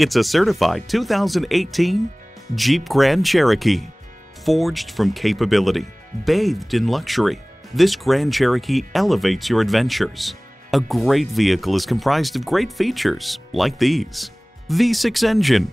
It's a certified 2018 Jeep Grand Cherokee. Forged from capability, bathed in luxury, this Grand Cherokee elevates your adventures. A great vehicle is comprised of great features like these V6 engine,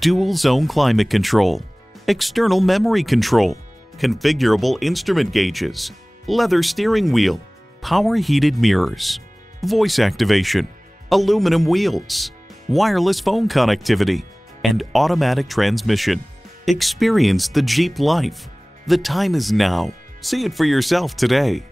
dual zone climate control, external memory control, configurable instrument gauges, leather steering wheel, power heated mirrors, voice activation, aluminum wheels, wireless phone connectivity, and automatic transmission. Experience the Jeep life. The time is now. See it for yourself today.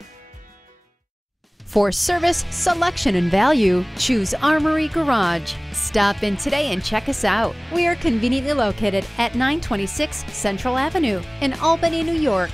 For service, selection, and value, choose Armory Garage. Stop in today and check us out. We are conveniently located at 926 Central Avenue in Albany, New York.